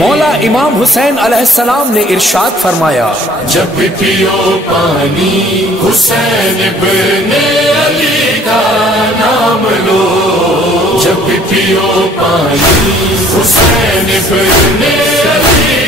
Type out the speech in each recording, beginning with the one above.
मौला इमाम हुसैन अलैहिस्सलाम ने इरशाद फरमाया जब भी पियो पानी हुसैन इब्ने अली का नाम लो जब भी पियो पानी हुसैन इब्ने अली का नाम लो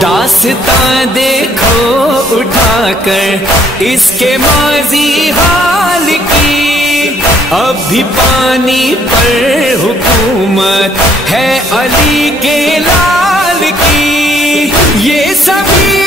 दासता देखो उठाकर इसके माजी हाल की। अब भी पानी पर हुकूमत है अली के लाल की। ये सभी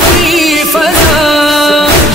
की फजा।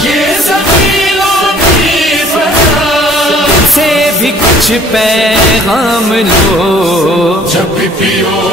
ये सबीलों की फजा। से भी कुछ पैगाम लो। जब भी पियो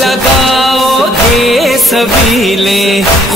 लगाओगे सबीले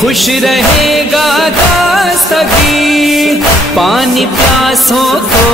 खुश रहेगा दास्तगी पानी प्यासों को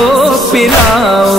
पिलाओ,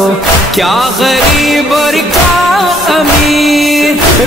क्या गरीब और क्या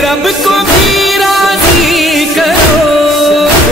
रब को भी राज़ी करो।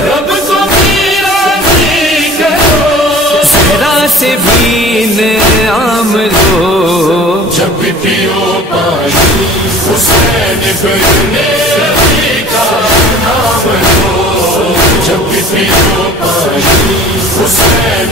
रब को भी राज़ी करो। जरा से भी नाम लो। जब भी पियो पानी हुसैन इब्ने का नाम लो। जब भी पियो पानी हुसैन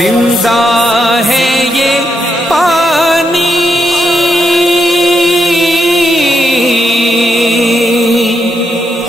ज़िंदा है ये पानी।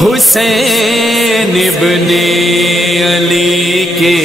हुसैन इब्ने अली के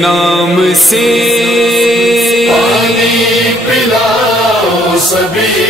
नाम से। पानी पिलाओ सबीले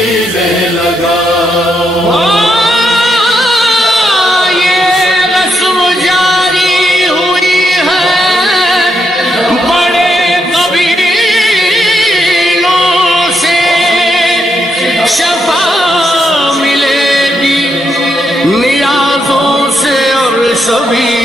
सभी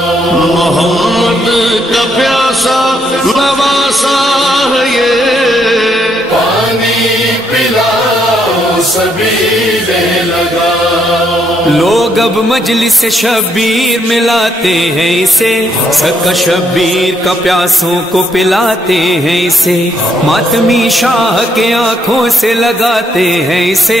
सबीले लगाओ। लोग अब मजलिस शबीर मिलाते हैं इसे। सदका शबीर का प्यासों को पिलाते हैं इसे। मातमी शाह के आँखों से लगाते हैं इसे।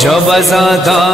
जब आजादार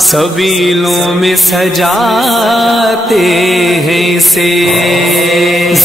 सबीलों में सजाते हैं इसे।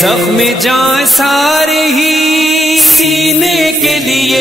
जख्म जान सारे ही सीने के लिए।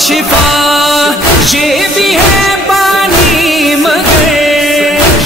शिफा ये भी है पानी मगर।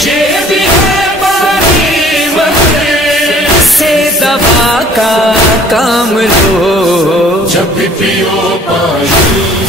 ये भी है पानी मगर। से दवा का काम लो। जब भी पियो पानी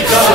का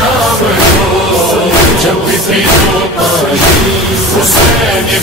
नाम लो। जब भी पियो पानी हुसैन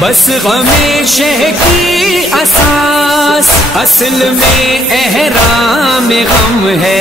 बस गमे शह की असास, असल में एहराम गम है।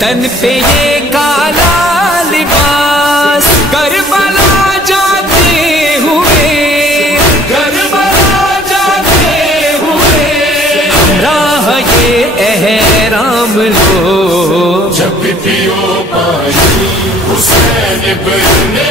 तन पे ये काला लिबास, करबला जाते हुए। करबला जाते हुए। राह ये एहराम लो जब पियो पानी, हुसैन बने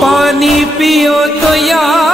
पानी पानी पियो तो याद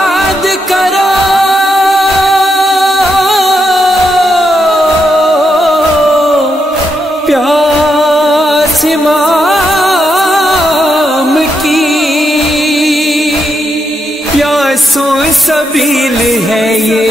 सबील है ये।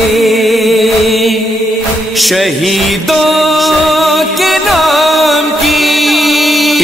शहीदों के नाम की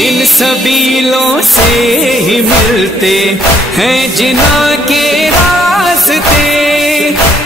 इन सबीलों से ही मिलते हैं जिना के रास्ते।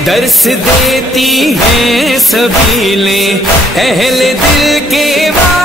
दर्श देती हैं सबीलें अहले दिल के वास्ते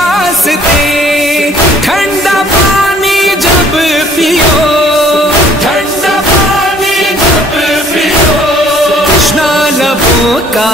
का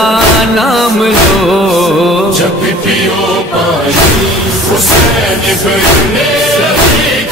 नाम लो। जब पियो पानी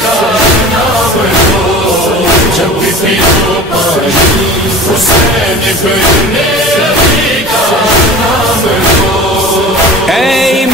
का नाम लो जब पियो पानी का नाम लो ऐ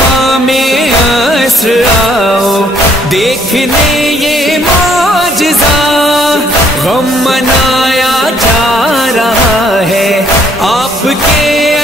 आओ, देखने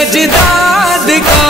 अजदाद का।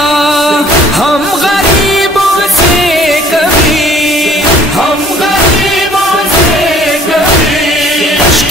हम गरीबों से कभी हम गरीबों से कभी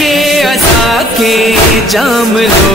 के असा के जाम लो।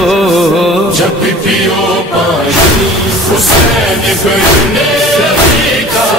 जब भी पियो पानी हुसैन इब्ने अली का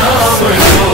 नाम लो।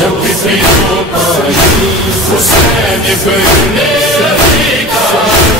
जब भी पियो पानी हुसैन इब्ने अली का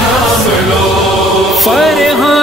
नाम लो। फरहान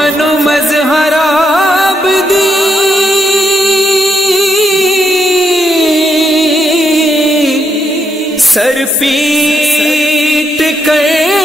पीट कर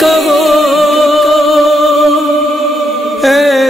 कहो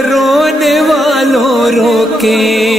रोने वालों, रोके।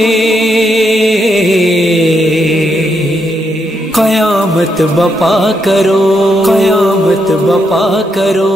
कयामत बपा करो, कयामत बपा करो।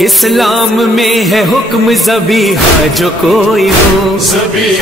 इस्लाम में है हुक्म जबीहा जो कोई हो। सभी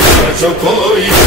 जो कोई हो।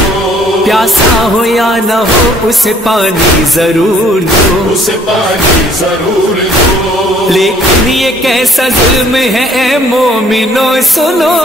प्यासा हो या न हो उसे पानी ज़रूर दो। उसे पानी ज़रूर दो। लेकिन ये कैसा जुल्म है ए मोमिनो सुनो।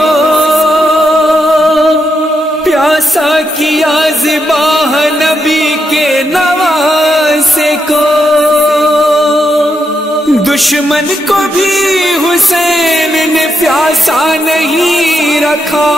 प्यासा किया जिबाह नबी के नवासे को। दुश्मन को भी हुसैन ने प्यासा नहीं रखा।